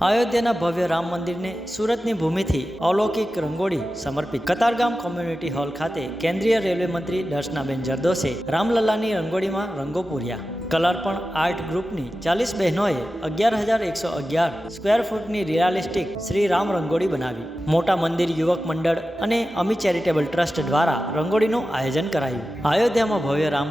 અયોધ્યાના ભવ્ય રામ મંદિરને સુરતની ભૂમિથી અલૌકિક રંગોળી સમર્પિત. કતારગામ કોમ્યુનિટી હોલ ખાતે કેન્દ્રીય રેલવે મંત્રી દર્શનાબેન જરદોસે રામલલ્લાની રંગોળીમાં રંગો પૂર્યા. કલાર્પણ આર્ટ ગ્રુપની ચાલીસ બહેનોએ અગિયાર હજાર એકસો અગિયાર સ્ક્વેર ફૂટની રિયાલિસ્ટિક શ્રી રામ રંગોળી બનાવી. મોટા મંદિર યુવક મંડળ અને અમી ચેરિટેબલ ટ્રસ્ટ દ્વારા રંગોળીનું આયોજન કરાયું. અયોધ્યામાં ભવ્ય રામ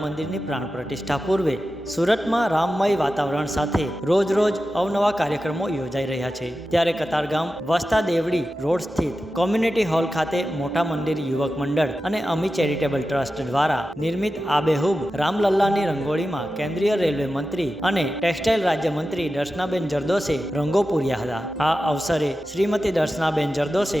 મંદિરની પ્રાણ પ્રતિષ્ઠા પૂર્વે સુરતમાં રામમય વાતાવરણ સાથે રોજ રોજ અવનવા કાર્યક્રમો યોજાઈ રહ્યા છે. ત્યારે કતારગામ વસ્તા દેવડી રોડ સ્થિત કોમ્યુનિટી હોલ ખાતે મોટા મંદિર યુવક મંડળ અને અમી ચેરિટેબલ ટ્રસ્ટ દ્વારા નિર્મિત આબેહૂબ રામલલ્લાની રંગોળીમાં કેન્દ્રીય રેલવે મંત્રી અને ટેક્સટાઇલ રાજ્યમંત્રી દર્શનાબેન જરદોસે રંગો પૂર્યા હતા. આ અવસરે શ્રીમતી દર્શનાબેન જરદોસે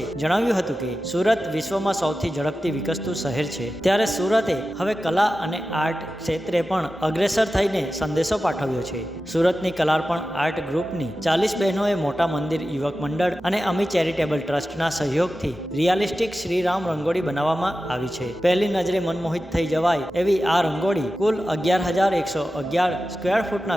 જણાવ્યું હતું કે, સુરત વિશ્વમાં સૌથી ઝડપથી વિકસતું શહેર છે. ત્યારે સુરતે હવે કલા અને આર્ટ ક્ષેત્રે પણ અગ્રેસર થઈને સંદેશો પાઠવ્યો છે. સુરતની કલાર્પણ આર્ટ ગ્રુપની ચાલીસ બહેનોએ મોટા મંદિર, યુવક મંડળ અને અમી ચેરિટેબલ ટ્રસ્ટના સહયોગથી રિયાલિસ્ટિક શ્રીરામ રંગોળી બનાવવામાં આવી છે. પહેલી નજરે મનમોહિત થઈ જવાય એવી આ રંગોળી કુલ અગિયાર હજાર એકસો અગિયાર સ્ક્વેર ફૂટના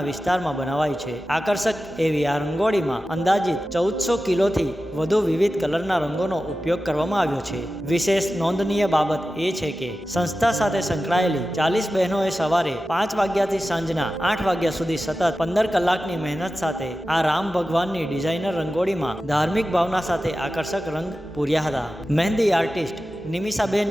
વિસ્તારમાં બનાવાઈ છે. આકર્ષક એવી આ રંગોળીમાં અંદાજિત ચૌદસો કિલોથી વધુ વિવિધ કલરના રંગોનો ઉપયોગ કરવામાં આવ્યો છે. વિશેષ નોંધનીય બાબત એ છે કે સંસ્થા સાથે સંકળાયેલી ચાલીસ બહેનોએ સવારે પાંચ વાગ્યાથી સાંજના આઠ વાગ્યા સુધી સતત પંદર કલાકની મહેનત સાથે આ રામ ભગવાનની ડિઝાઇનર રંગોળીમાં ધાર્મિક ભાવના સાથે આકર્ષક રંગ પૂર્યા હતા. મહેંદી આર્ટિસ્ટ નિમિષાબેન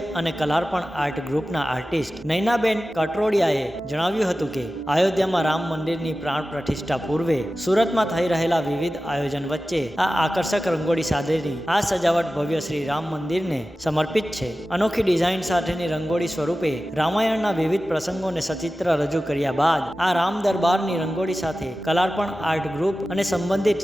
અને કલાર્પણ આર્ટ ગ્રુપના આર્ટિસ્ટ નૈનાબેન કટરોડિયાએ જણાવ્યું હતું કે, અયોધ્યામાં રામ મંદિરની પ્રાણ પ્રતિષ્ઠા પૂર્વે સુરતમાં થઈ રહેલા વિવિધ આયોજન વચ્ચે આ આકર્ષક રંગોળી સાથેની આ સજાવટ ભવ્ય શ્રી રામ મંદિરને સમર્પિત છે. અનોખી ડિઝાઇન સાથેની રંગોળી સ્વરૂપે રામાયણના વિવિધ પ્રસંગોને સચિત્ર રજૂ કર્યા બાદ આ રામ દરબારની રંગોળી સાથે કલાર્પણ આર્ટ ગ્રુપ અને સંબંધિત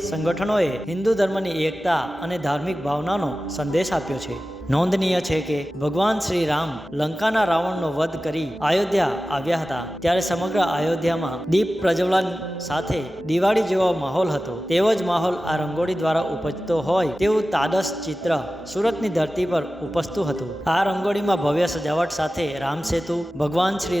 સંગઠનોએ હિન્દુ ધર્મની એકતા અને ધાર્મિક ભાવનાનો સંદેશ આપ્યો છે. નોંધનીય છે કે ભગવાન શ્રી રામ લંકાના રાવણનો વધ કરી અયોધ્યા આવ્યા હતા. ત્યારે સમગ્ર અયોધ્યામાં દીપ પ્રજ્વલન સાથે દિવાળી જેવો માહોલ હતો. તેવો જ માહોલ આ રંગોળી દ્વારા ઉપજતો હોય તેવું તાદસ ચિત્ર સુરતની ધરતી પર ઉપજતું હતું. આ રંગોળીમાં ભવ્ય સજાવટ સાથે રામ સેતુ, ભગવાન શ્રી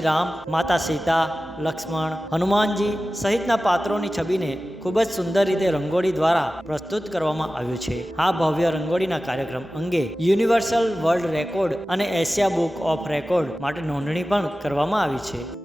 રામ માતા સીતા, લક્ષ્મણ, હનુમાનજી સહિતના પાત્રોની છબીને ખૂબ જ સુંદર રીતે રંગોળી દ્વારા પ્રસ્તુત કરવામાં આવ્યું છે. આ ભવ્ય રંગોળીના કાર્યક્રમ અંગે યુનિવર્સલ વર્લ્ડ રેકોર્ડ અને એશિયા બુક ઓફ રેકોર્ડ માટે નોંધણી પણ કરવામાં આવી છે.